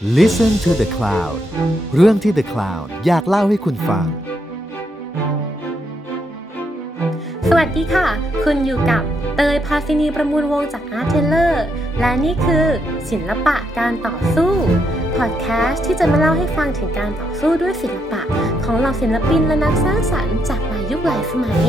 Listen to the Cloud เรื่องที่ The Cloud อยากเล่าให้คุณฟัง สวัสดีค่ะ คุณอยู่กับเตยพาซินีประมูลวงจาก Art t a i l o r และนี่คือศิลปะการต่อสู้พอดแคสต์ที่จะมาเล่าให้ฟังถึงการต่อสู้ด้วยศิลปะ ของเหล่าศิลปินและนักสร้างสรรค์จากหลายยุคหลายสมัย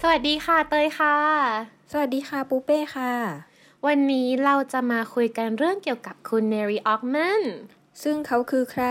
สวัสดีค่ะเตยค่ะ สวัสดีค่ะปูเป้ค่ะ วันนี้เราจะมาคุยกันเรื่องเกี่ยวกับคุณเนรีออกแมนซึ่งเขาคือใคร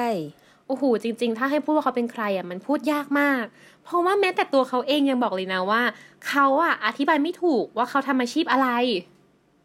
โอ้โห จริง ๆ ถ้าให้พูดว่าเขาเป็นใครอะมันพูดยากมาก เพราะว่าแม้แต่ตัวเขาเองยังบอกเลยนะว่า เขาอะอธิบายไม่ถูกว่าเขาทำอาชีพอะไร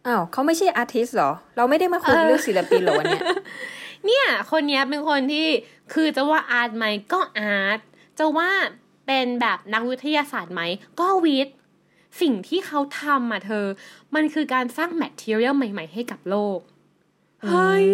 อ้าวเขาไม่ใช่อาร์ติสเหรอ เราไม่ได้มาคุยเออเรื่องศิลปินเหรอวันเนี้ยเนี่ย คนเนี้ยเป็นคนที่คือจะว่าอาร์ตไหมก็อาร์ตจะว่าเป็นแบบนักวิทยาศาสตร์ไหมก็วิทย์ สิ่งที่เขาทำอะเธอ มันคือการสร้าง material ใหม่ ๆ ให้กับโลก เฮ้ย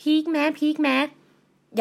peak แม่ peak แม่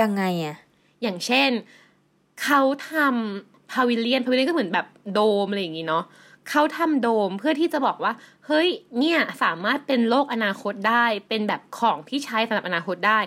ยังไงอะอย่างเช่น เขาทำ pavilion pavilion ก็เหมือนแบบโดมอะไรอย่างงี้เนาะเขาทำโดมเพื่อที่จะบอกว่า เฮ้ย เนี่ยสามารถเป็นโลกอนาคตได้ เป็นแบบของที่ใช้สำหรับอนาคตได้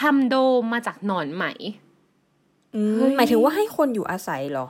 ทำโดมมาจากหนอนไหมอืมเฮ้ยหมายถึงว่าให้คนอยู่อาศัยเหรอ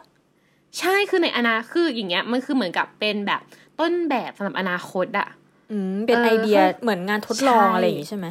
ใช่คือในอนาคืออย่างเงี้ยมันคือเหมือนกับเป็นแบบต้นแบบสำหรับอนาคตอะอืมเป็นเออไอเดียเขาเหมือนงานทดลองใช่อะไรอย่างงี้ใช่ไหม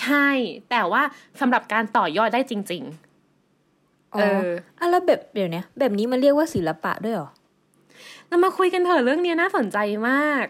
ใช่ แต่ว่าสำหรับการต่อยอดได้จริงอ๋อเอออะแล้วแบบเดี๋ยวเนี้ยแบบนี้มันเรียกว่าศิลปะด้วยเหรอๆเรามาคุยกันเถอะเรื่องเนี้ยน่าสนใจมาก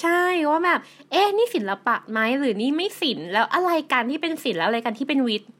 ใช่ว่าแบบ เอ๊ะนี่ศิลปะไหมหรือนี่ไม่ศิลป์แล้วอะไรกันที่เป็นศิลป์แล้วอะไรกันที่เป็นวิทย์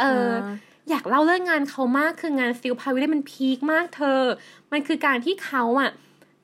เออ อ่าอยากเล่าเรื่องงานเขามากคืองานซิลพาวิลมันพีคมากเธอ มันคือการที่เขาอะ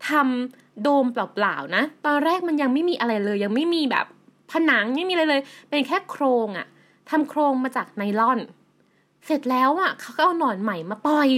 ทำโดมเปล่าๆนะ ตอนแรกมันยังไม่มีอะไรเลย ยังไม่มีแบบผนังไม่มีอะไรเลย เป็นแค่โครงอะทำโครงมาจากไนลอน เสร็จแล้วอะเขาก็เอาหนอนใหม่มาปล่อย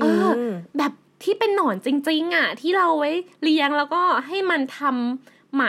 เอออมแบบที่เป็นหนอนจริง ๆอะที่เราไว้เลี้ยงแล้วก็ให้มันทำไหม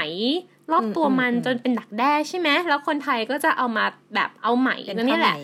รอบตัวมันอืมอืมจนเป็นดักแด้ใช่ไหม แล้วคนไทยก็จะเอามาแบบเอาไหมเป็นนั่นนี่แหละ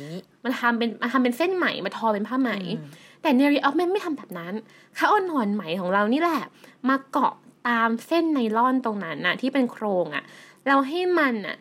ผ้าไหมมันทำเป็นมันทำเป็นเส้นไหมมาทอเป็นผ้าไหมอืมแต่เนริออฟแมนไม่ทำแบบนั้นเขาเอาหนอนไหมของเรานี่แหละ มาเกาะตามเส้นไนลอนตรงนั้นน่ะ ที่เป็นโครงอะ่ะ เราให้มันอะ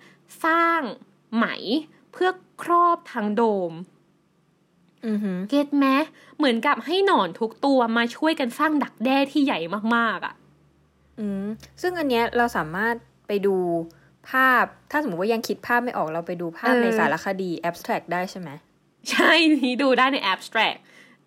สร้างไหมเพื่อครอบทั้งโดมอือหือเก็ตไหมเหมือนกับให้หนอนทุกตัวมาช่วยกันสร้างดักแด้ที่ใหญ่มากๆอะ อืม ซึ่งอันเนี้ยเราสามารถไปดูภาพ ถ้าสมมติว่ายังคิดภาพไม่ออกเราไปดูภาพเออในสารคดี abstract ได้ใช่ไหม ใช่นี่ดูได้ใน abstract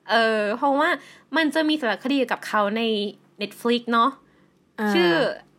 เออเพราะว่ามันจะมีสารคดีเกี่ยวกับเขาใน Netflix เนาะาชื่อ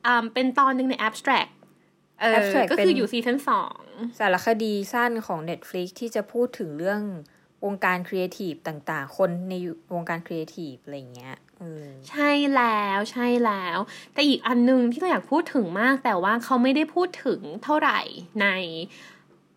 อ่าเป็นตอนหนึ่งใน abstract เออ abstract ก็เป็นคืออยู่ season สองสารคดีสั้นของ Netflix ที่จะพูดถึงเรื่องวงการครีเอทีฟต่างๆ คนในวงการครีเอทีฟอะไรอย่างเงี้ยเออใช่แล้วใช่แล้ว แต่อีกอันหนึงที่เราอยากพูดถึงมากแต่ว่าเขาไม่ได้พูดถึงเท่าไหร่ใน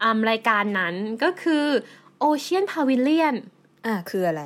อ่ารายการนั้นก็คือ Ocean Pavilion อะคืออะไร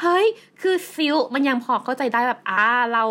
เฮ้ย คือ silk มันยังพอเข้าใจได้แบบอ่าเรา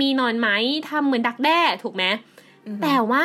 มีหนอนไหมทำเหมือนดักแด้ถูกไหมอือฮึแต่ว่า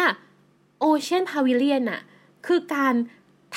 Ocean Pavilion อะคือการ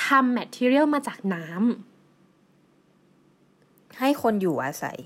ทำ material มาจากน้ำให้คนอยู่อาศัย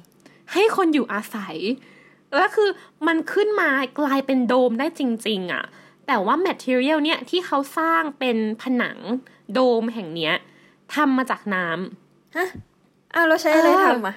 ให้คนอยู่อาศัย แล้วคือมันขึ้นมากลายเป็นโดมได้จริง ๆอะแต่ว่า material เนี่ยที่เขาสร้างเป็นผนังโดมแห่งเนี้ย ทำมาจากน้ำฮะอ้าวเราใช้อะไรเออทำอะ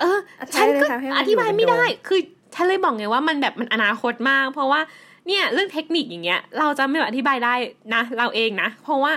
เอออธิบายฉันก็เลยค่ะให้มันอธิบายไม่ได้อยู่บนโดมคือฉันเลยบอกไงว่ามันแบบมันอนาคตมาก เพราะว่าเนี่ยเรื่องเทคนิคอย่างเงี้ย เราจะไม่แบบอธิบายได้นะ เราเองนะ เพราะว่า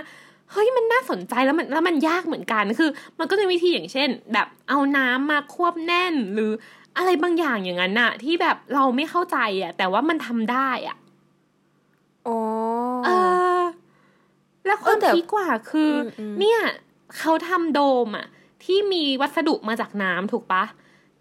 เฮ้ยมันน่าสนใจแล้วมันแล้วมันยากเหมือนกันคือ มันก็จะมีวิธีอย่างเช่น แบบเอาน้ำมาควบแน่นหรืออะไรบางอย่างอย่างนั้นน่ะ ที่แบบเราไม่เข้าใจอะ แต่ว่ามันทำได้อะอ๋อเออ แล้วคเอวามอแต่พีคกว่าคืออมอืมเนี่ย เขาทำโดมอะที่มีวัสดุมาจากน้ำถูกปะ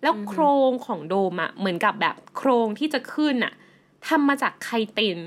แล้วโครงของโดมอะเหมือนกับแบบโครงที่จะขึ้นอะทำมาจากไคติน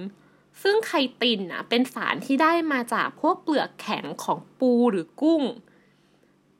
ซึ่งไคตินอะเป็นสารที่ได้มาจากพวกเปลือกแข็งของปูหรือกุ้ง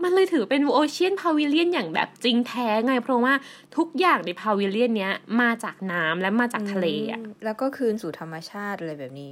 มันเลยถือเป็นโอเชียนพาวิเลียนอย่างแบบจริงแท้ไง เพราะว่าทุกอย่างในพาวิเลียนเนี้ยมาจากน้ำและมาจากทะเลอะมแล้วก็คืนสู่ธรรมชาติอะไรแบบนี้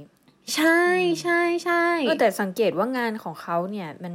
ใช่ใช่ใช่เออแต่สังเกตว่างานของเขาเนี่ยมัน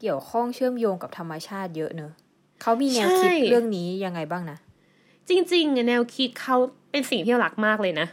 เกี่ยวข้องเชื่อมโยงกับธรรมชาติเยอะเนอะเขามีแนวคิดเรื่องนี้ยังไงบ้างนะ จริงๆอะแนวคิดเขาเป็นสิ่งที่เรารักมากเลยนะ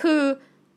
คือ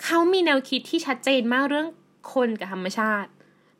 เขามีแนวคิดที่ชัดเจนมากเรื่องคนกับธรรมชาติ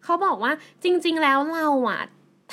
เขาบอกว่าจริง ๆ แล้วเราอะ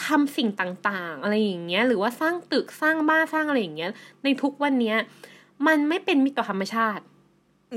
ทำสิ่งต่างๆ อะไรอย่างเงี้ย หรือว่าสร้างตึกสร้างบ้านสร้างอะไรอย่างเงี้ย ในทุกวันเนี้ย มันไม่เป็นมิตรต่อธรรมชาติ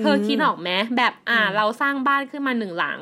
เธอคิดออกไหมแบบอ่าเราสร้างบ้านขึ้นมาหนึ่งหลัง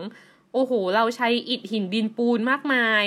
โอ้โห เราใช้อิฐหินดินปูนมากมาย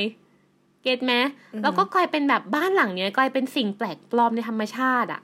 เก็ตไหมแล้วก็กลายเป็นแบบบ้านหลังเนี้ยกลายเป็นสิ่งแปลกปลอมในธรรมชาติ อะ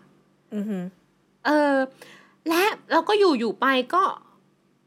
อือหือเออ และเราก็อยู่อยู่ไปก็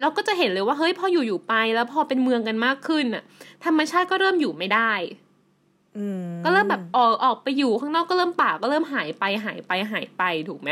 เราก็จะเห็นเลยว่าเฮ้ยพออยู่อยู่ไป แล้วพอเป็นเมืองกันมากขึ้นอะ ธรรมชาติก็เริ่มอยู่ไม่ได้อืมก็เริ่มแบบออกออกไปอยู่ข้างนอกก็เริ่มป่าก็เริ่มหายไปหายไปหายไปถูกไหม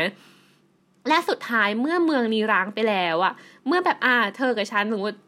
และสุดท้ายเมื่อเมืองนี้ร้างไปแล้วอะเมื่อแบบอ่า เธอกับฉันสมมติ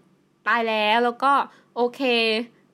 ตายแล้วแล้วก็ โอเค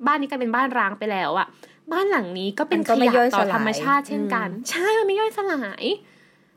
บ้านนี้กลายเป็นบ้านร้างไปแล้วอะ บ้านหลังนี้ก็เป็นมันก็ขไม่ยะย่อยต่อสลายธรรมชาติเช่นกันอืมใช่มันไม่ย่อยสลาย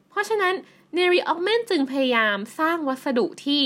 เพราะฉะนั้นเนริออกเมนจึงพยายามสร้างวัสดุที่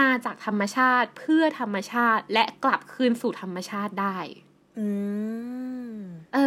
มาจากธรรมชาติเพื่อธรรมชาติและกลับคืนสู่ธรรมชาติได้ อืม เอ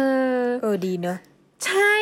อ เออดีเนอะใช่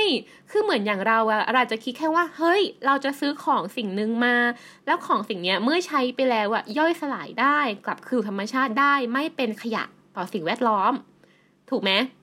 คือเหมือนอย่างเราอะเราอาจจะคิดแค่ว่า เฮ้ย เราจะซื้อของสิ่งหนึ่งมา แล้วของสิ่งเนี้ยเมื่อใช้ไปแล้วอะย่อยสลายได้ กลับคืนธรรมชาติได้ ไม่เป็นขยะต่อสิ่งแวดล้อม ถูกไหมอือหือ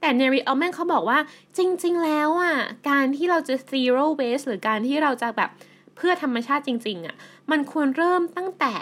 แต่เนริออมแมนเขาบอกว่าจริง ๆ แล้วอะการที่เราจะ zero waste หรือการที่เราจะแบบเพื่อธรรมชาติจริง ๆอะ มันควรเริ่มตั้งแต่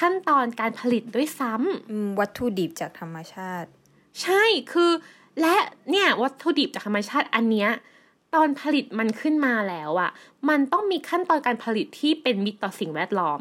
ขั้นตอนการผลิตด้วยซ้ำอืมวัตถุดิบจากธรรมชาติ ใช่คือ และเนี่ยวัตถุดิบจากธรรมชาติอันเนี้ยตอนผลิตมันขึ้นมาแล้วอะ่ะ มันต้องมีขั้นตอนการผลิตที่เป็นมิตรต่อสิ่งแวดล้อม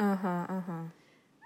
อ่าฮะอ่าฮะ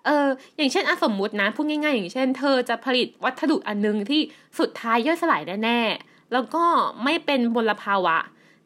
เอออย่างเช่นอะสมมุตินะพูดง่าย ๆ อย่างเช่น เธอจะผลิตวัสดุอันนึงที่สุดท้ายย่อยสลายแน่ๆแล้วก็ไม่เป็นมลภาวะ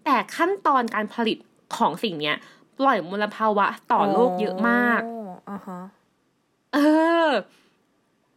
แต่ขั้นตอนการผลิตของสิ่งเนี้ยปล่อยมลภาวะต่อโลกเยอะมากอ๋ออ่าฮะเออ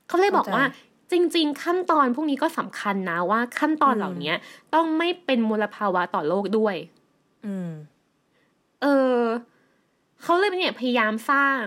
เขาเลยบอกว่าเข้าใจจริง ๆ ขั้นตอนพวกนี้ก็สำคัญนะว่า ขั้นตอนเหล่านี้ต้องไม่เป็นมลภาวะต่อโลกด้วย อืม เออเขาเลยเนี่ยพยายามสร้าง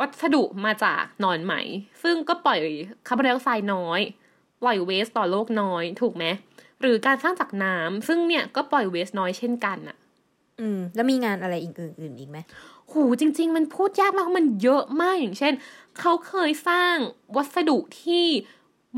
วัสดุมาจากหนอนไหม ซึ่งก็ปล่อยคาร์บอนไดออกไซด์น้อย ปล่อยเวสต่อโลกน้อย ถูกไหม หรือการสร้างจากน้ำซึ่งเนี่ยก็ปล่อยเวสน้อยเช่นกันอะอืม แล้วมีงานอะไรอีกอื่นๆอีกไหมหูจริง ๆ มันพูดยากมากเพราะมันเยอะมากอย่างเช่น เขาเคยสร้างวัสดุที่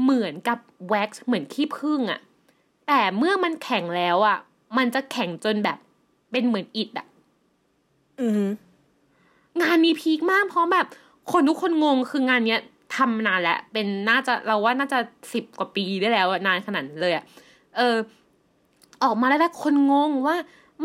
เหมือนกับแว็กซ์เหมือนขี้ผึ้งอะแต่เมื่อมันแข็งแล้วอะมันจะแข็งจนแบบเป็นเหมือนอิฐอะอือหือ งานมีพีคมากเพราะแบบคนทุกคนงงคืองานเนี้ยทำนานแล้วเป็นน่าจะเราว่าน่าจะสิบกว่าปีได้แล้วอะนานขนาดนั้นเลยอะเออ ออกมาแล้วแล้วคนงงว่า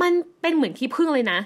มันเป็นเหมือนขี้ผึ้งเลยนะ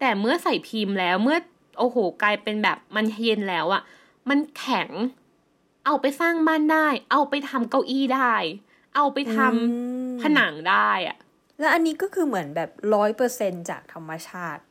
แต่เมื่อใส่พิมพ์แล้วเมื่อโอ้โหกลายเป็นแบบมันเย็นแล้วอะมันแข็ง เอาไปสร้างบ้านได้ เอาไปทำเก้าอี้ได้ เอาไปทำอืมผนังได้อะแล้วอันนี้ก็คือเหมือนแบบร้อยเปอร์เซ็นจากธรรมชาติ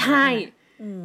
ใช่อืม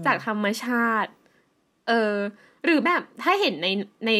จากธรรมชาติ เออ หรือแบบถ้าเห็นในใน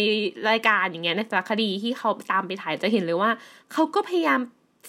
รายการอย่างเงี้ยในสารคดีที่เขาตามไปถ่ายจะเห็นเลยว่า เขาก็พยายาม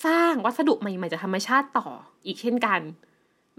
สร้างวัสดุใหม่ๆจากธรรมชาติต่ออีกเช่นกัน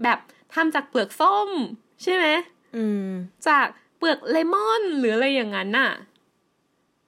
แบบทำจากเปลือกส้ม ใช่ไหมอืม จากเปลือกเลมอนหรืออะไรอย่างนั้นน่ะ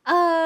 เออ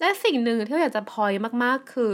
และสิ่งหนึ่งที่เราอยากจะพอยมากๆ คือ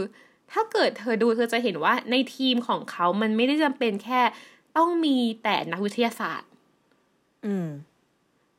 ถ้าเกิดเธอดูเธอจะเห็นว่าในทีมของเขามันไม่ได้จำเป็นแค่ ต้องมีแต่นักวิทยาศาสตร์ อืม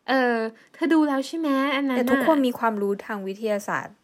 เออ เธอดูแล้วใช่ไหมอันนั้นแต่ทุกคนน่ะมีความรู้ทางวิทยาศาสตร์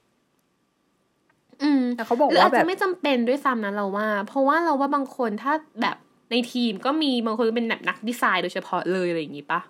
อืมแต่เขาบอกหรือว่าอาจแบจะบไม่จำเป็นด้วยซ้ำนะเราว่า เพราะว่าเราว่าบางคนถ้าแบบในทีมก็มีบางคนเป็นแบบนักดีไซน์โดยเฉพาะเลยอะไรอย่างงี้ปะ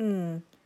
อืม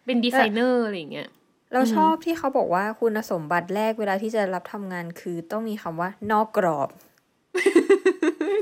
เป็นดีไซเนอร์อะไรอย่างเงี้ยเราชอบที่เขาบอกว่าคุณสมบัติแรกเวลาที่จะรับทำงานคือต้องมีคำว่า นอกกรอบ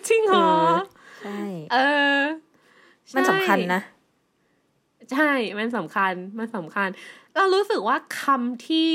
จริงเหรอ ใช่ เออ มันสำคัญนะ ใช่ มันสำคัญ มันสำคัญ เรารู้สึกว่าคำที่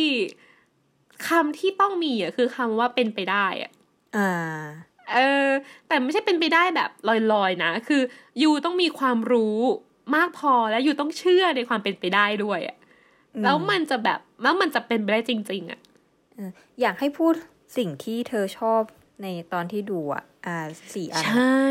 คำที่ต้องมีอะคือคำว่าเป็นไปได้อะอ่าเออ แต่ไม่ใช่เป็นไปได้แบบลอยๆนะ คือยูต้องมีความรู้มากพอแล้วยูต้องเชื่อในความเป็นไปได้ด้วยอะอืมแล้วมันจะแบบแล้วมันจะเป็นไปได้จริง ๆ อะเอออยากให้พูดสิ่งที่เธอชอบในตอนที่ดูอะอ่าสี่อันใช่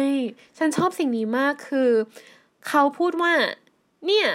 ฉันชอบสิ่งนี้มากคือ เขาพูดว่า เนี่ย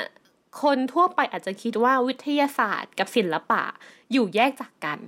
คนทั่วไปอาจจะคิดว่าวิทยาศาสตร์กับศิลปะอยู่แยกจากกัน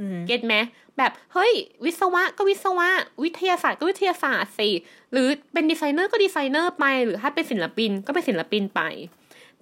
อืม get ไหมแบบเฮ้ย วิศวะก็วิศวะ วิทยาศาสตร์ก็วิทยาศาสตร์สิหรือเป็นดีไซเนอร์ก็ดีไซเนอร์ไป หรือถ้าเป็นศิลปินก็เป็นศิลปินไป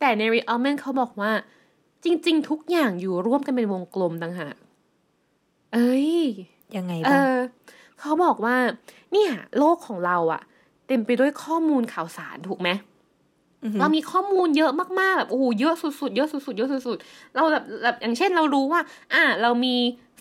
แต่ Neri Oxman เขาบอกว่า จริง ๆ ทุกอย่างอยู่ร่วมกันเป็นวงกลมต่างหากเอ้ย ยังไงเอบ้างอเขาบอกว่า เนี่ย โลกของเราอะเต็มไปด้วยข้อมูลข่าวสารถูกไหมอือหือ เรามีข้อมูลเยอะมากๆแบบโอ้โหเยอะสุดๆเยอะสุดๆเยอะสุดๆเราแบบแบบอย่างเช่นเรารู้ว่า อ่า เรามี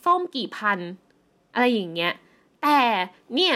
ส้มกี่พัน อะไรอย่างเงี้ย แต่เนี่ย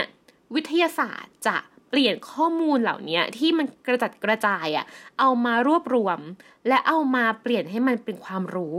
วิทยาศาสตร์จะเปลี่ยนข้อมูลเหล่านี้ที่มันกระจัดกระจายอะเอามารวบรวม และเอามาเปลี่ยนให้มันเป็นความรู้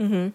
อือหือ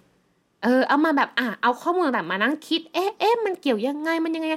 เออ เอามาแบบอะเอาข้อมูลแบบมานั่งคิด เอ๊ะเอ๊ะมันเกี่ยวยังไงมันยังไง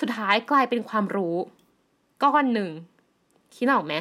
สุดท้ายกลายเป็นความรู้ก้อนหนึ่งคิดออกไหม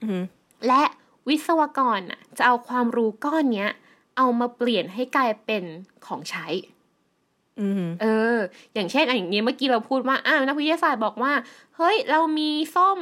อือหือ และวิศวกรน่ะจะเอาความรู้ก้อนเนี้ย เอามาเปลี่ยนให้กลายเป็นของใช้อือหือเออ อย่างเช่นอะอย่างเงี้ยเมื่อกี้เราพูดว่าอ่านักวิทยาศาสตร์บอกว่า เฮ้ย เรามีส้ม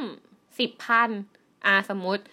สิบพันอ่าสมมติ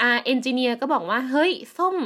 อ่าเอนจิเนียร์ก็บอกว่า เฮ้ย ส้ม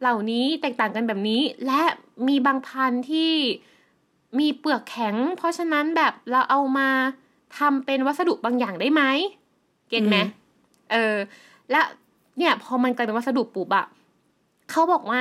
เหล่านี้แตกต่างกันแบบนี้ และมีบางพันธุ์ที่มีเปลือกแข็ง เพราะฉะนั้นแบบเราเอามาทำเป็นวัสดุบางอย่างได้ไหม เก็ตไหมอืมเออ และเนี่ยพอมันกลายเป็นวัสดุปุ๊บอะเขาบอกว่า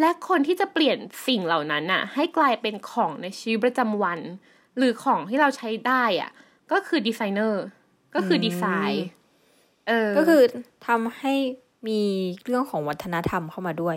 และคนที่จะเปลี่ยนสิ่งเหล่านั้นน่ะ ให้กลายเป็นของในชีวิตประจำวัน หรือของที่เราใช้ได้อะ ก็คือดีไซเนอร์ก็คือดีไซน์เออก็คือทำให้มีเรื่องของวัฒนธรรมเข้ามาด้วย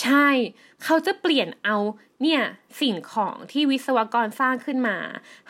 ใช่ เขาจะเปลี่ยนเอาเนี่ยสิ่งของที่วิศวกรสร้างขึ้นมา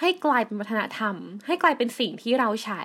ให้กลายเป็นวัฒนธรรม ให้กลายเป็นสิ่งที่เราใช้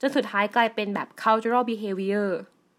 จนสุดท้ายกลายเป็นแบบ cultural behavior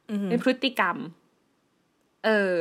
อือหือเป็นพฤติกรรม เออ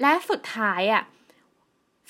และสุดท้ายอะ่ะ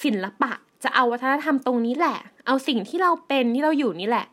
ศิลปะจะเอาวัฒนธรรมตรงนี้แหละ เอาสิ่งที่เราเป็นที่เราอยู่นี่แหละ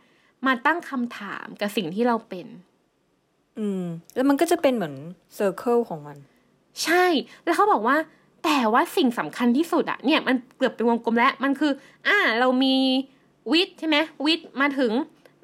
มาตั้งคำถามกับสิ่งที่เราเป็น อืม แล้วมันก็จะเป็นเหมือน circle ของมัน ใช่ แล้วเขาบอกว่า แต่ว่าสิ่งสำคัญที่สุดอะเนี่ย มันเกือบเป็นวงกลมแล้ว มันคือ อ่า เรามีวิทย์ใช่ไหมวิทย์มาถึง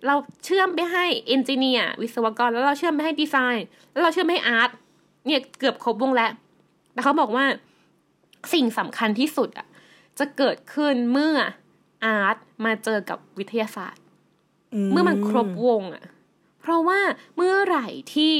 เราเชื่อมไปให้ engineer วิศวกร แล้วเราเชื่อมไปให้ดีไซน์ แล้วเราเชื่อมไปให้อาร์ตเนี่ยเกือบครบวงแล้ว แต่เขาบอกว่าสิ่งสำคัญที่สุดอะจะเกิดขึ้นเมื่ออาร์ตมาเจอกับวิทยาศาสตร์ เมื่อมันครบวงอะเพราะว่าเมื่อไหร่ที่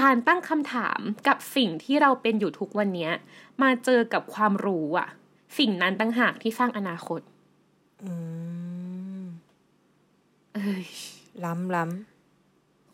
การตั้งคำถามกับสิ่งที่เราเป็นอยู่ทุกวันเนี้ยมาเจอกับความรู้อะสิ่งนั้นตั้งหากที่สร้างอนาคต อืม เอ้ยล้ำล้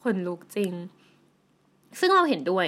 คนลุกจริง ซึ่งเราเห็นด้วย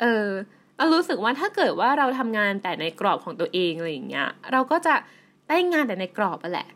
เออเรารู้สึกว่าถ้าเกิดว่าเราทำงานแต่ในกรอบของตัวเองอะไรอย่างเงี้ย เราก็จะได้งานแต่ในกรอบอะแหละ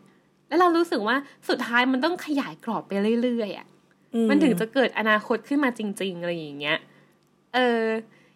แล้วเรารู้สึกว่าสุดท้ายมันต้องขยายกรอบไปเรื่อยๆอะำอืมันถึงจะเกิดอนาคตขึ้นมาจริง ๆ อะไรอย่างเงี้ย เออ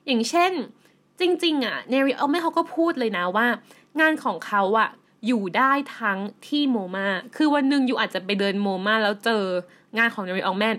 อย่างเช่น จริง ๆ อะ เนริออมแม่เขาก็พูดเลยนะว่า งานของเขาอะ อยู่ได้ทั้งที่ MoMA คือวันหนึ่ง you อาจจะไปเดิน MoMA แล้วเจองานของ Neri Oxman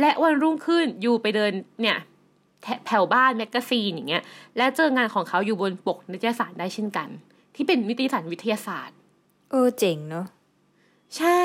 และวันรุ่งขึ้น you ไปเดินเนี่ยแถแถวบ้าน magazine อย่างเงี้ย และเจองานของเขาอยู่บนปกนิตยสารได้เช่นกัน ที่เป็นนิตยสารวิทยาศาสตร์ เออเจ๋งเนอะใช่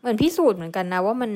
เหมือนพิสูจน์เหมือนกันนะ ว่ามัน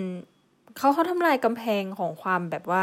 เขาเขาทำลายกำแพงของความแบบว่า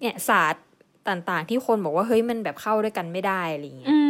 เนี่ยศาสตร์ต่างๆ ที่คนบอกว่าเฮ้ยมันแบบเข้าด้วยกันไม่ได้อะไรอย่างเงี้ยอืมอืม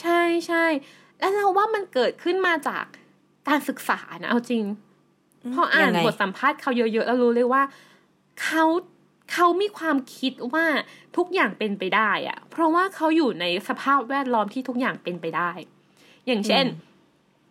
ใช่ใช่แล้วเราว่ามันเกิดขึ้นมาจากการศึกษานะเอาจริงพออ่านยังไงบทสัมภาษณ์เขาเยอะๆแล้วรู้เลยว่าเขาเขามีความคิดว่าทุกอย่างเป็นไปได้อะเพราะว่าเขาอยู่ในสภาพแวดล้อมที่ทุกอย่างเป็นไปได้ อย่างเช่น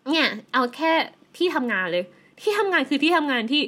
เนี่ย เอาแค่ที่ทำงานเลย ที่ทำงานคือที่ทำงานที่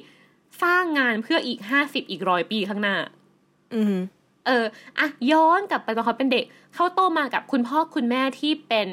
สร้างงานเพื่ออีกห้าสิบอีกร้อยปีข้างหน้า อืม เอออะย้อนกลับไปตอนเขาเป็นเด็ก เขาโตมากับคุณพ่อคุณแม่ที่เป็น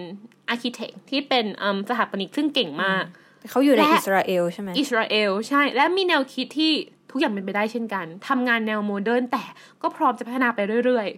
architect ที่เป็นอืมสถาปนิกซึ่งเก่งมาก เขาอยู่ในและอิสราเอลใช่ไหมอิสราเอลใช่ และมีแนวคิดที่ทุกอย่างเป็นไปได้เช่นกันทำงานแนวโมเดิร์นแต่ก็พร้อมจะพัฒนาไปเรื่อย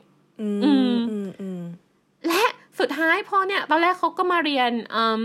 อืมอือืมมอืมอืมๆและสุดท้ายพอเนี่ย ตอนแรกเขาก็มาเรียนอืม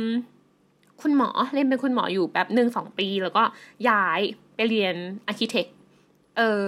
คุณหมอเรียนเป็นคุณหมออยู่แบบหนึ่งสองปี แล้วก็ย้ายไปเรียน architect เออ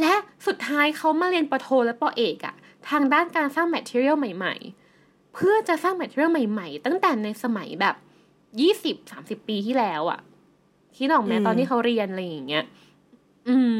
และสุดท้ายเขามาเรียนปโทและปเอกอะทางด้านการสร้าง material ใหม่ ๆ เพื่อจะสร้าง material ใหม่ ๆ ตั้งแต่ในสมัยแบบยี่สิบสามสิบปีที่แล้วอะคิดออกไหมตอนที่เขาเรียนอะไรอย่างเงี้ย อืม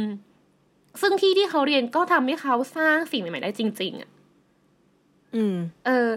ซึ่งที่ที่เขาเรียนก็ทำให้เขาสร้างสิ่งใหม่ๆได้จริง ๆอะอืม เออ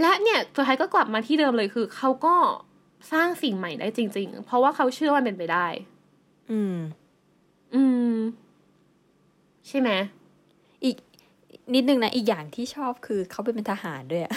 และเนี่ยสุดท้ายก็กลับมาที่เดิมเลยคือเขาก็สร้างสิ่งใหม่ได้จริง ๆ เพราะว่าเขาเชื่อว่ามันเป็นไปได้ อืม อืม ใช่ไหมอีกนิดนึงนะ อีกอย่างที่ชอบคือเขาเป็นทหารด้วยอะ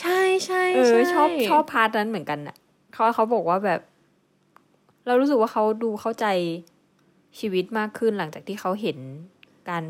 ใช่ใช่เออใช่ชอบชอบพาร์ทนั้นเหมือนกันน่ะเขาเขาบอกว่าแบบ เรารู้สึกว่าเขาดูเข้าใจชีวิตมากขึ้นหลังจากที่เขาเห็นการ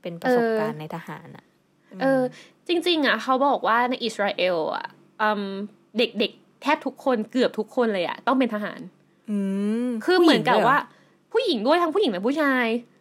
เป็นประสบการณ์ในทหารอะ เออ จริง ๆ อะ เขาบอกว่าในอิสราเอลอะอืมเด็กๆแทบทุกคนเกือบทุกคนเลยอะ ต้องเป็นทหาร อืมคือเหมือนกับผู้หญิงด้วยว่า ผู้หญิงด้วยทั้งผู้หญิงและผู้ชายอือหือ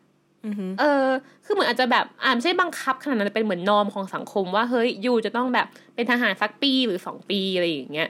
เออ คือเหมือนอาจจะแบบอ่าไม่ใช่บังคับขนาดนั้นแต่เป็นเหมือนนอมของสังคมว่าเฮ้ยยูจะต้องแบบเป็นทหารสักปีหรือสองปีอะไรอย่างเงี้ย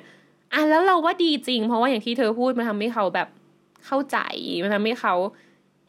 อะแล้วเราว่าดีจริง เพราะว่าอย่างที่เธอพูดมันทำให้เขาแบบเข้าใจมันทำให้เขา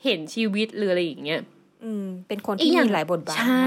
เห็นชีวิตหรืออะไรอย่างเงี้ยอืม เป็นคนอีที่กอย่างมีหลายบทบาทใช่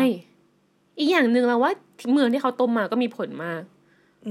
อีกอย่างหนึ่งเราว่าเมืองที่เขาโตมาก็มีผลมาก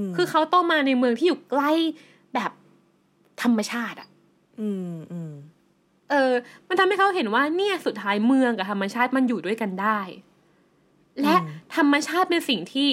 มคือเขาโตมาในเมืองที่อยู่ใกล้แบบธรรมชาติอะอืมอืม เออ มันทำให้เขาเห็นว่าเนี่ยสุดท้ายเมืองกับธรรมชาติมันอยู่ด้วยกันได้ และธรรมชาติเป็นสิ่งที่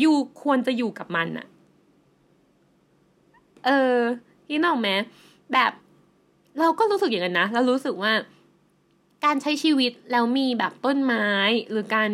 อยู่ควรจะอยู่กับมันอะเออพี่น้องไหมแบบเราก็รู้สึกอย่างนั้นนะเรารู้สึกว่า การใช้ชีวิตแล้วมีแบบต้นไม้ หรือการ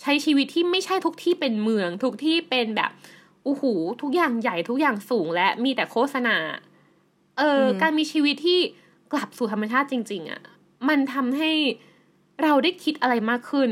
ใช้ชีวิตที่ไม่ใช่ทุกที่เป็นเมือง ทุกที่เป็นแบบโอ้โหทุกอย่างใหญ่ทุกอย่างสูงและมีแต่โฆษณา เอออมการมีชีวิตที่ กลับสู่ธรรมชาติจริง ๆอะ่ะ มันทำให้เราได้คิดอะไรมากขึ้น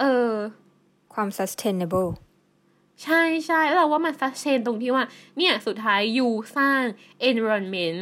เออ ความ sustainable ใช่ใช่แล้วเราว่ามันซัสเซนตรงที่ว่า เนี่ย สุดท้ายยูสร้าง environment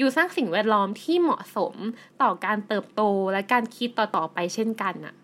ยูสร้างสิ่งแวดล้อมที่เหมาะสมต่อการเติบโตและการคิดต่อ ๆ ไปเช่นกันอะ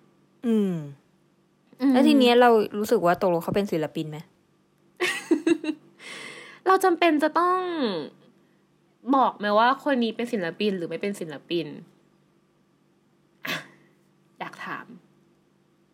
อืมอืมแล้วทีเนี้ยเรารู้สึกว่าตกลงเขาเป็นศิลปินไหม เราจำเป็นจะต้อง บอกไหมว่าคนนี้เป็นศิลปินหรือไม่เป็นศิลปินอะอยากถาม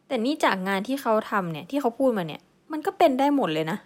แต่นี่จากงานที่เขาทำเนี่ย ที่เขาพูดมาเนี่ย มันก็เป็นได้หมดเลยนะ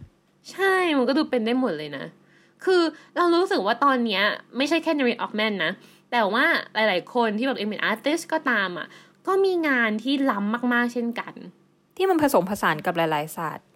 ใช่ มันก็ดูเป็นได้หมดเลยนะ คือเรารู้สึกว่าตอนเนี้ย ไม่ใช่แค่เนริออกซ์แมนนะ แต่ว่าหลาย ๆ คนที่แบบเองเป็น artist ก็ตามอะ ก็มีงานที่ล้ำมาก ๆ เช่นกัน ที่มันผสมผสานกับหลาย ๆ ศาสตร์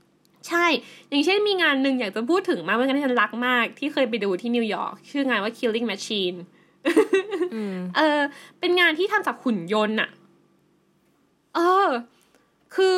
ใช่ อย่างเช่นมีงานหนึ่งอยากจะพูดถึงมากเป็นงานที่ฉันรักมาก ที่เคยไปดูที่นิวยอร์กชื่องานว่า Killing Machine อืมเออ เป็นงานที่ทำจากหุ่นยนต์อะเออ คือ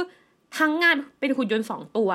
ทั้งงานเป็นหุ่นยนต์สองตัว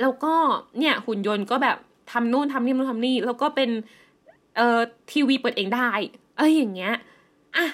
แล้วก็เนี่ยหุ่นยนต์ก็แบบทำนู่นทำนี่นู่นทำนี่ แล้วก็เป็น เอ่อทีวีเปิดเองได้เอออย่างเงี้ยอะ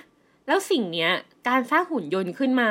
แล้วสิ่งเนี้ย การสร้างหุ่นยนต์ขึ้นมา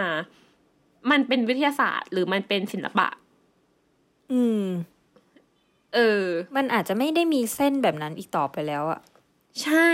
มันเป็นวิทยาศาสตร์ หรือมันเป็นศิลปะ อืม เออ มันอาจจะไม่ได้มีเส้นแบบนั้นอีกต่อไปแล้วอะใช่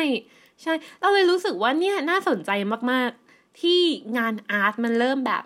ใช่ เราเลยรู้สึกว่าเนี่ยน่าสนใจมาก ๆ ที่งานอาร์ตมันเริ่มแบบ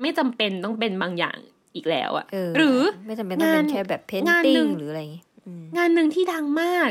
ไม่จำเป็นต้องเป็นบางอย่างอีกแล้วอะเออหรือไม่จำเป็นต้องเป็นงานแค่แบบเพนงานหนึ่ติ้งงหรืออะไรอย่างงี้อืมงานหนึ่งที่ดังมาก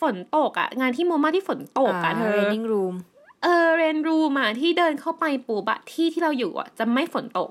ฝนตกอะงานที่โมมาที่ฝนตกอะเธอ raining room เออเรนรูมอะที่เดินเข้าไปปูบะที่ที่เราอยู่อะจะไม่ฝนตก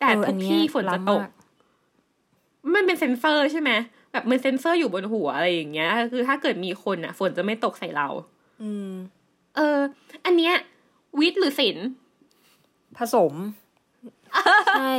แต่เออทุอักนเนี้ยที่ฝนจะตกล้ำ มากมันเป็นเซนเซอร์ใช่ไหมแบบมันเซนเซอร์อยู่บนหัวอะไรอย่างเงี้ย คือถ้าเกิดมีคนอะฝนจะไม่ตกใส่เรา อืม เออ อันเนี้ย วิทย์หรือศิลป์ผสม ใช่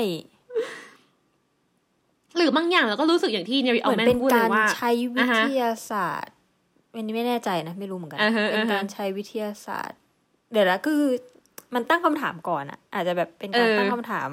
หรือบางอย่างเราก็รู้สึกอย่างที่เนริเหเอามือนแมนเป็นพูดเลกายรว่าใช้วิอ่าฮะทยาศาสตร์อันนี้ไม่แน่ใจนะ ไม่รู้เหมือนกันอ่าฮะเป็นอ่าฮะการใช้วิทยาศาสตร์ เดี๋ยวนะคือมันตั้งคำถามก่อนอะอาจจะแบบเป็นการเออตั้งคำถาม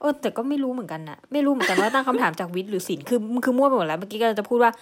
เออแต่ก็ไม่รู้เหมือนกันนะไม่รู้เหมือนกันว่าตั้งคำถามจากวิทย์หรือศิลป์คือคือมั่วไปหมดแล้วเมื่อกี้ก็จะพูดว่า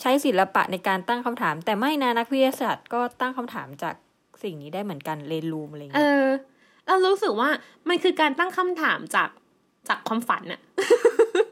ใช้ศิลปะในการตั้งคำถาม แต่ไม่นะนักวิทยาศาสตร์ก็ตั้งคำถามจากสิ่งนี้ได้เหมือนกันเรนรูมอะไรอย่างเอเงี้ยอเรารู้สึกว่ามันคือการตั้งคำถามจากจากความฝันอะ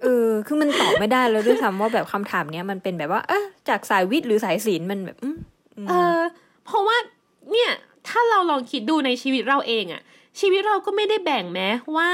เออ คือมันตอบไม่ได้แล้วด้วยซ้ำว่าแบบคำถามเนี้ยมันเป็นแบบว่า เอะจากสายวิทย์หรือสายศิลป์มันแบบอืมอืมเออ เพราะว่าเนี่ย ถ้าเราลองคิดดูในชีวิตเราเองอะชีวิตเราก็ไม่ได้แบ่งแม้ว่า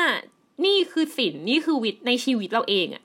นี่คือศิลป์นี่คือวิทย์ในชีวิตเราเองอะ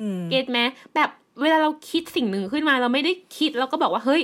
อืมเก็ตไหมแบบเวลาเราคิดสิ่งหนึ่งขึ้นมา เราไม่ได้คิดแล้วก็บอกว่าเฮ้ย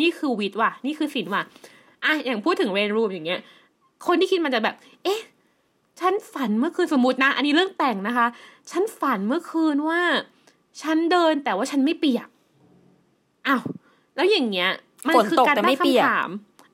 นี่คือวิทย์ว่ะ นี่คือศิลป์ว่ะอะอย่างพูดถึงเรนรูมอย่างเงี้ย คนที่คิดมันจะแบบ เอ๊ะ ฉันฝันเมื่อคืนสมมตินะ อันนี้เรื่องแต่งนะคะ ฉันฝันเมื่อคืนว่า ฉันเดินแต่ว่าฉันไม่เปียกอ้าวแล้วอย่างเงี้ย มันฝนคือตกการแต่ตั้ไม่งเปียกคำถาม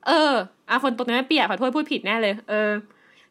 เอออะฝนตกแต่ไม่เปียกขอโทษพูดผิดแน่เลย เออ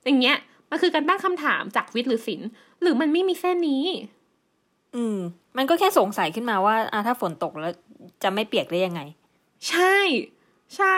อย่างเงี้ย มันคือการตั้งคำถามจากวิทย์หรือศิลป์หรือมันไม่มีเส้นนี้ อืม มันก็แค่สงสัยขึ้นมาว่าอะถ้าฝนตกแล้วจะไม่เปียกได้ยังไง ใช่ ใช่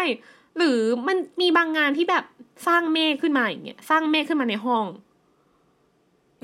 หรือมันมีบางงานที่แบบสร้างเมฆขึ้นมาอย่างเงี้ยสร้างเมฆขึ้นมาในห้อง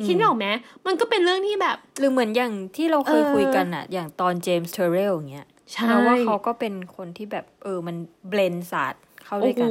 คิดไม่ออกไหมมันก็เป็นเรื่องที่แบบ หรือเหมือนอย่างที่เราเคยเออคุยกันอะอย่างตอนเจมส์เทอร์เรลอย่างเงี้ยใช่เราว่าเขาก็เป็นคนที่แบบ เออมัน blend ศาสตร์เข้าด้วยกันโอ้โห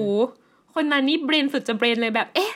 คนนั้นนี่ blend สุดจะ blend เลยแบบ เอ๊ะ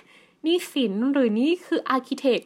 นี่ศิลป์หรือนี่คือ architect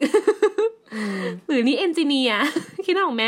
หรือนี่ engineer คิดออกไหม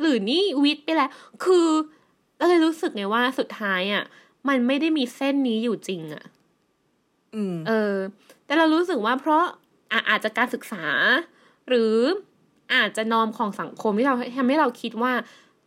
หรือนี่วิทย์ไปแล้ว คือเราเลยรู้สึกไงว่าสุดท้ายอะ มันไม่ได้มีเส้นนี้อยู่จริงอะอืมเออ แต่เรารู้สึกว่าเพราะอะอาจจะการศึกษา หรืออาจจะนอมของสังคมที่เราทำให้เราคิดว่า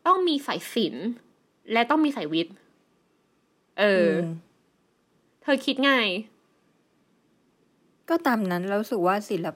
ต้องมีสายศิลป์และต้องมีสายวิทย์ เอออมเธอคิดไง ก็ตามนั้นแล้วรู้สึกว่าศิลป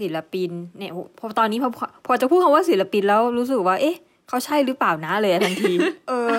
ศิลปินเนี่ยโหพอตอนนี้พอพอพอจะพูดคำว่าศิลปินแล้วรู้สึกว่า เอ๊ะ เขาใช่หรือเปล่านะเลยอะทันที เออ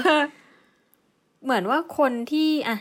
เหมือนว่าคนที่อะ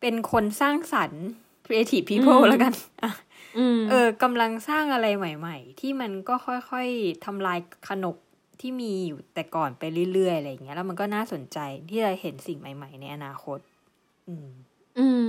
เป็นคนสร้างสรรค์ creative people อืมแล้วกันอะอืมเออกำลังสร้างอะไรใหม่ ๆ ที่มันก็ค่อยๆทำลายขนบที่มีอยู่แต่ก่อนไปเรื่อยๆอะไรอย่างเงี้ย แล้วมันก็น่าสนใจที่จะเห็นสิ่งใหม่ ๆ ในอนาคต อืม อืม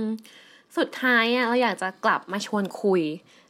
สุดท้ายอะเราอยากจะกลับมาชวนคุย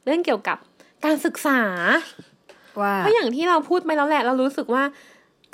เรื่องเกี่ยวกับการศึกษาว่าเพราะอย่างที่เราพูดไปแล้วแหละ เรารู้สึกว่า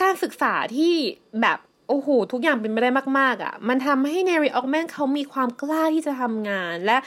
การศึกษาที่แบบโอ้โหทุกอย่างเป็นไปได้มาก ๆอะ มันทำให้เนริออกแมนเขามีความกล้าที่จะทำงาน และ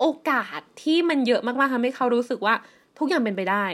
โอกาสที่มันเยอะมากๆทำให้เขารู้สึกว่าทุกอย่างเป็นไปได้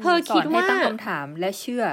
เธอคิดสนให้ว่าตั้งคำถามและเชื่อ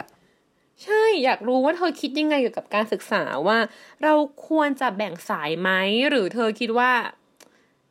ใช่อยากรู้ว่าเธอคิดยังไงเกี่ยวกับการศึกษาว่า เราควรจะแบ่งสายไหมหรือเธอคิดว่า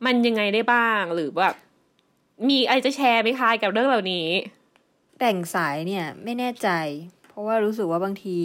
มันยังไงได้บ้างหรือแบบมีอะไรจะแชร์ไหมคะเกับเรื่องเหล่านี้แบ่งสายเนี่ยไม่แน่ใจ เพราะว่ารู้สึกว่าบางที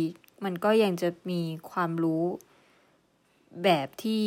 มันก็ยังจะมีความรู้ แบบที่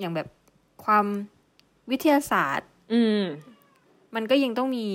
อย่างแบบความวิทยาศาสตร์ อืม มันก็ยังต้องมี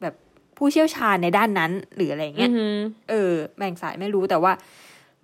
แบบผู้เชี่ยวชาญในด้านนั้น หรืออะไรอย่างอืเงี้ยอหือเออแบ่งสายไม่รู้แต่ว่า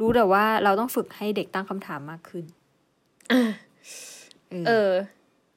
รู้แต่ว่าเราต้องฝึกให้เด็กตั้งคำถามมากขึ้นอะเออ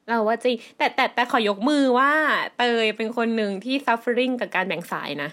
เออเราว่าจริงแต่แต่แต่ขอยกมือว่า เตยเป็นคนหนึ่งที่ suffering กับการแบ่งสายนะ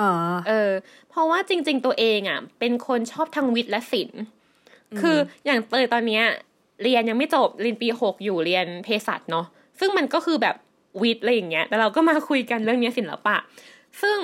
อ๋อเออ เพราะว่าจริง ๆ ตัวเองอะ เป็นคนชอบทางวิทย์และศิลป์คืออย่างเตยตอนเนี้ย เรียนยังไม่จบเรียนปีหกอยู่เรียนเภสัชเนาะซึ่งมันก็คือแบบวิทย์อะไรอย่างเงี้ยแต่เราก็มาคุยกันเรื่องเนี้ยศิลปะ ซึ่ง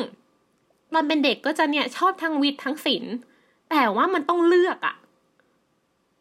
ตอนเป็นเด็กก็จะเนี่ยชอบทั้งวิทย์ทั้งศิลป์แต่ว่ามันต้องเลือกอะ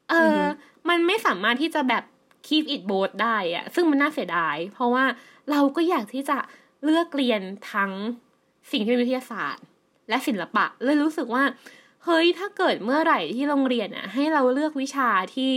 เอออ มันไม่สามารถที่จะแบบ keep it both ได้อะซึ่งมันน่าเสียดาย เพราะว่าเราก็อยากที่จะเลือกเรียนทั้งสิ่งที่เป็นวิทยาศาสตร์ และศิลปะเลยรู้สึกว่า เฮ้ยถ้าเกิดเมื่อไหร่ที่โรงเรียนอะให้เราเลือกวิชาที่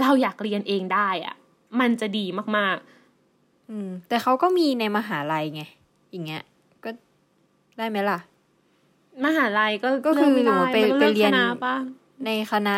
เราอยากเรียนเองได้อะมันจะดีมากอืม แต่เขาก็มีในมหาลัยไงอย่างเงี้ย ก็ได้ไหมล่ะๆมหาลัยก็ก็คือเลืไม่ได้ไปมันก็เลือกไปเรียนคณะปะในคณะ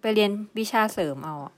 ไปเรียนวิชาเสริมเอาอะโอ้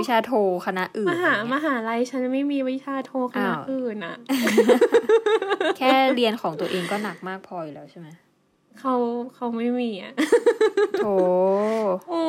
วิชาโทคณะอื่น มหาอะไรมเงี้ยหาลัยฉันไม่มีวิชาโทคณะอ้าวอื่นอะแค่เรียนของตัวเองก็หนักมากพออยู่แล้วใช่ไหมเขาเขาไม่มีอะโถโอ้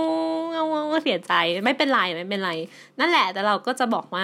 เอาเอาเสียใจไม่เป็นไรไม่เป็นไร นั่นแหละแต่เราก็จะบอกว่า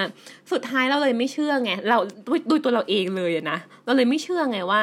สุดท้ายเราเลยไม่เชื่อไงเราด้วยด้วยตัวเราเองเลยอะนะเราเลยไม่เชื่อไงว่า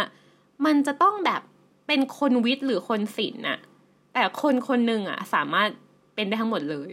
มันจะต้องแบบเป็นคนวิทย์หรือคนศิลป์อะแต่คนคนหนึ่งอะสามารถเป็นได้ทั้งหมดเลย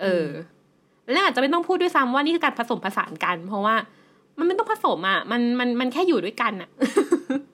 เออ แล้วอาจจะไม่ต้องพูดด้วยซ้ำว่านี่คือการผสมผสานกัน เพราะว่า มันไม่ต้องผสมอะมันมันมันแค่อยู่ด้วยกันอะ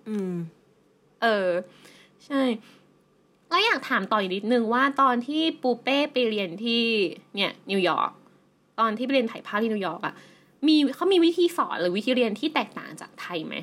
อืม เออ ใช่แล้วอยากถามต่ออีกนิดนึงว่าตอนที่ปูเป้ไปเรียนที่เนี่ย นิวยอร์กตอนที่ไปเรียนถ่ายภาพที่นิวยอร์กอะมีเขามีวิธีสอนหรือวิธีเรียนที่แตกต่างจากไทยไหม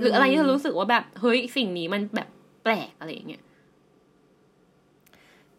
หรืออะไรที่เธอรู้สึกว่าแบบ เฮ้ยสิ่งนี้มันแบบแปลกอะไรอย่างเงี้ย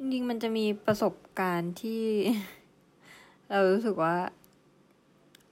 จริงๆมันจะมีประสบการณ์ที่ เรารู้สึกว่า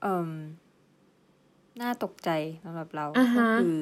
เอ่มน่าตกใจสำหรับเราอ่าฮะก็คือ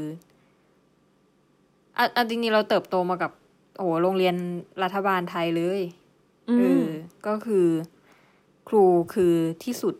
อะอะจริงๆเราเติบโตมากับ โอ้โหโรงเรียนรัฐบาลไทยเลยอืเอมอก็คือ ครูคือที่สุด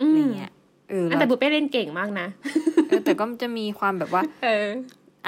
อือะไรมเงี้ยเอออะเราแต่ปูเป้เล่นเก่งมากนะเออแต่ก็จะมีความแบบว่า เออ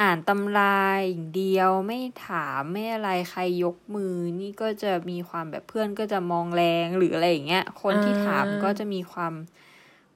อ่านตำราอย่างเดียวไม่ถามไม่อะไรใครยกมือ นี่ก็จะมีความแบบเพื่อนก็จะมองแรงหรืออะไรอย่างเงี้ย คนที่อ่าถามก็จะมีความ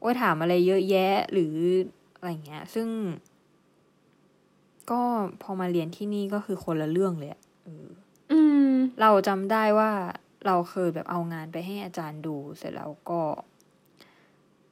โอ้ยถามอะไรเยอะแยะหรืออะไรเงี้ย ซึ่ง ก็พอมาเรียนที่นี่ก็คือคนละเรื่องเลยอะเอออืม เราจำได้ว่าเราเคยแบบเอางานไปให้อาจารย์ดูเสร็จแล้วก็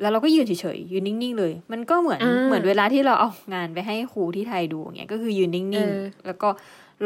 แล้วเราก็ยืนเฉยๆยืนนิ่งๆเลย มันก็เหมือนอ่าเหมือนเวลาที่เราเอางานไปให้ครูที่ไทยดูอย่างเงี้ยก็คือยืนนิ่งเออๆแล้วก็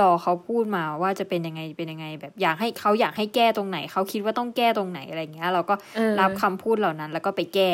รอเขาพูดมาว่าจะเป็นยังไงเป็นยังไง แบบอยากให้เขาอยากให้แก้ตรงไหนเขาคิดว่าต้องแก้ตรงไหนอะไรเงี้ย เราก็เออรับคำพูดเหล่านั้น แล้วก็ไปแก้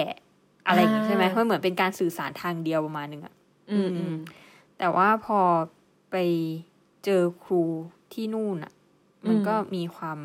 อะไรอย่างงี้อ่าใช่ไหมมันเหมือนเป็นการสื่อสารทางเดียวประมาณนึงอะอืมอืมแต่ว่าพอไปเจอครูที่นู่นอะ มันอืมก็มีความ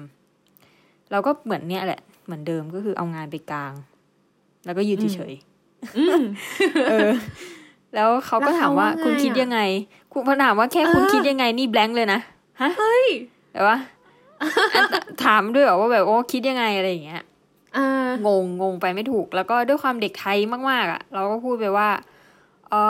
เราก็เหมือนเนี้ยแหละ เหมือนเดิมก็คือเอางานไปกลาง แล้วก็ยืนเฉยอืมๆเออ แล้วเขาก็แล้วถามว่าเขาว่าไงคุณคิดอะยังไง คุณพอถามว่าแค่คุณเออคิดยังไงนี่แบงค์เลยนะฮะเฮ้ยแต่ว่าอันถามด้วยเหรอว่าแบบโอ้คิดยังไงอะไรอย่างเงี้ยอ่างงงงไปไม่ถูก แล้วก็ด้วยความเด็กไทยมากๆ อะ เราก็พูดไปว่าอ๋อ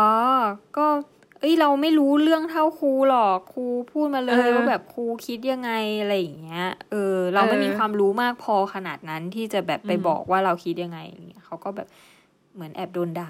ก็ เอ้ยเราไม่รู้เรื่องเท่าครูหรอกครูพูดมาเลยว่าแบบครูคิดยังไงอะไรอย่างเงี้ย เออ เราไม่มีความรู้มากพอขนาดนั้นที่จะแบบไปบอกว่าเราคิดยังไงอย่าง เงี้ยเขาก็แบบเหมือนแอบโดนด่า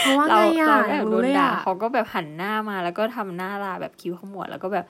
เพราะว่าเราไงอะเราแอบโดรู้นเลยด่าอะเขาก็แบบหันหน้ามา แล้วก็ทำหน้าลาแบบคิ้วขมวดแล้วก็แบบ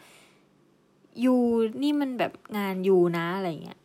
you นี่มันแบบงาน you นะอะไรอย่างเงี้ย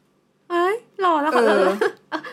เอ้ยหรอแล้วเขาเออ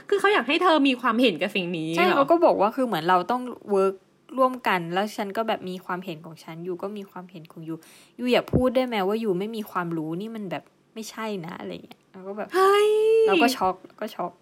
คือเขาอยากให้เธอมีความเห็นกับสิ่งนี้ใช่หรอเขาก็บอกว่าคือเหมือนเราต้อง work ร่วมกัน แล้วฉันก็แบบมีความเห็นของฉันอยู่ก็มีความเห็นของ you you อย่าพูดได้ไหมว่า you ไม่มีความรู้นี่มันแบบไม่ใช่นะอะไรอย่างเงี้ยเราก็แบบเฮ้ยเราก็ช็อกก็ช็อก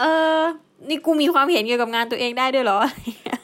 เออ นี่กูมีความเห็นเกี่ยวกับงานตัวเองได้ด้วยเหรอ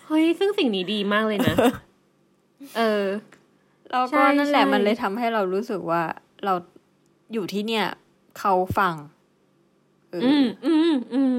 เฮ้ยซึ่งสิ่งนี้ดีมากเลยนะ เออแล้วใช่ก็นั่นแหละใช่มันเลยทำให้เรารู้สึกว่าเราอยู่ที่เนี่ย เขาฟังเอออือมอืมอืม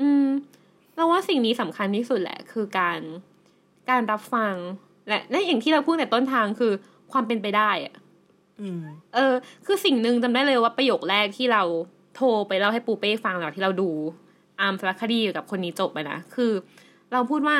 อืมเราว่าสิ่งนี้สำคัญที่สุดแหละ คือการการรับฟัง และนั่นอย่างที่เราพูดแต่ต้นทางคือความเป็นไปได้อะอืมเออ คือสิ่งหนึ่งจำได้เลยว่าประโยคแรกที่เราโทรไปเล่าให้ปูเป้ฟังหลังที่เราดู อาร์มสารคดีกับคนนี้จบไปนะ คือ เราพูดว่า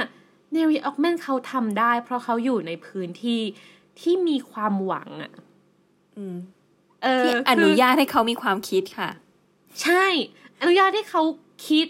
เนริออกแมนเขาทำได้ เพราะเขาอยู่ในพื้นที่ที่มีความหวังอะอืมเออที่อนุญาตให้เขามีความคิดค่ะ ใช่ อนุญาตให้เขาคิด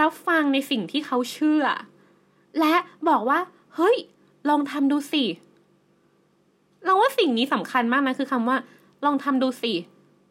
รับฟังในสิ่งที่เขาเชื่อ และบอกว่า เฮ้ย ลองทำดูสิ เราว่าสิ่งนี้สำคัญมากนะ คือคำว่า ลองทำดูสิ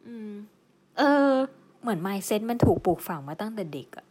อืมเออ เหมือน mindset มันถูกปลูกฝังมาตั้งแต่เด็กอะ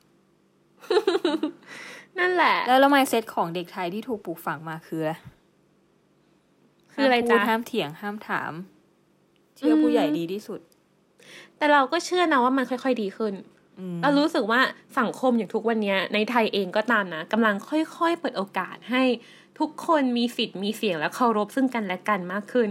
นั่นแหละ แล้วแล้ว mindset ของเด็กไทยที่ถูกปลูกฝังมาคืออะไรคืออะไรห้ามพูดจ๊ะห้ามเถียงห้ามถาม เชื่อผู้ใหญ่ดีที่สุด แต่เราก็เชื่อนะว่ามันค่อย ๆ ดีขึ้นอืมเรารู้สึกว่าสังคมอย่างทุกวันเนี้ยในไทยเองก็ตามนะกำลังค่อยๆ เปิดโอกาสให้ทุกคนมีสิทธิ์มีเสียงและเคารพซึ่งกันและกันมากขึ้น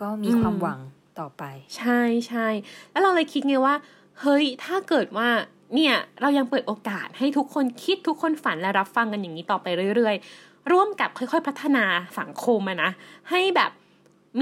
ก็มีความหวังต่อไป ใช่ใช่แล้วเราเลยคิดไงว่า เฮ้ยถ้าเกิดว่า เนี่ยเรายังเปิดโอกาสให้ทุกคนคิดทุกคนฝันและรับฟังกันอย่างนี้ต่อไปเรื่อยๆ ร่วมกับค่อยๆพัฒนาสังคมอะนะ ให้แบบ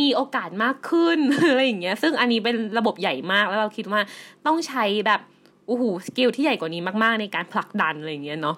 มีโอกาสมากขึ้นอะไรอย่างเงี้ย ซึ่งอันนี้เป็นระบบใหญ่มากแล้วเราคิดว่าต้องใช้แบบโอ้โห skill ที่ใหญ่กว่านี้มากๆ ในการผลักดันอะไรอย่างเงี้ยเนาะ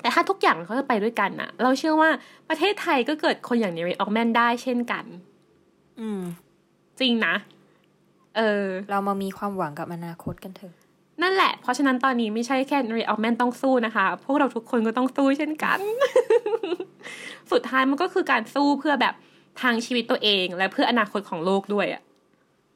แต่ถ้าทุกอย่างเขาจะไปด้วยกันอะเราเชื่อว่าประเทศไทยก็เกิดคนอย่างเนริออกซ์แมนได้เช่นกัน อืม จริงนะ เออ เรามามีความหวังกับอนาคตกันเถอะ นั่นแหละ เพราะฉะนั้นตอนนี้ไม่ใช่แค่เรออกแมนต้องสู้นะคะ พวกเราทุกคนก็ต้องสู้เช่นกัน สุดท้ายมันก็คือการสู้เพื่อแบบทางชีวิตตัวเอง และเพื่ออนาคตของโลกด้วยอะ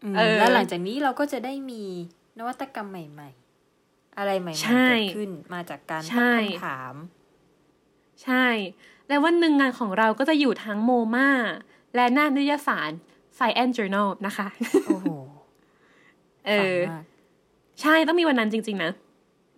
อืมเออแล้วหลังจากนี้เราก็จะได้มีนวัตกรรมใหม่ ๆ อะไรใหม่ๆใช่เกิดขึ้นมาจากการใช่ตั้งคำถาม ใช่ และวันหนึ่งงานของเราก็จะอยู่ทั้งโมมาและหน้านิตยสาร Science Journal นะคะ โอ้โหเออฝันมาก ใช่ต้องมีวันนั้นจริง ๆ นะ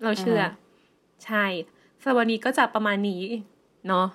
เราเชื่ออ่าฮะใช่สำหรับวันนี้ก็จะประมาณนี้ เนาะ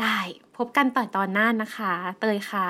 ได้พบกันต่อตอนหน้านะคะ เตยค่ะ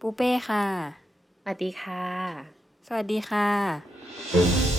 ปูเป้ค่ะ สวัสดีค่ะ สวัสดีค่ะ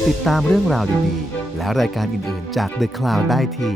ติดตามเรื่องราวดีๆ และรายการอื่น ๆ จาก The Cloud ได้ที่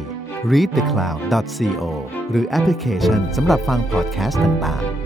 readthecloud.co หรือแอปพลิเคชันสำหรับฟังพอดแคสต์ต่าง ๆ